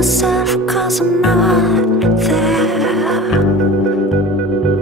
myself cause I'm not there.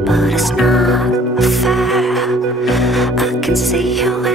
But it's not fair. I can see you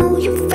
know you tipo,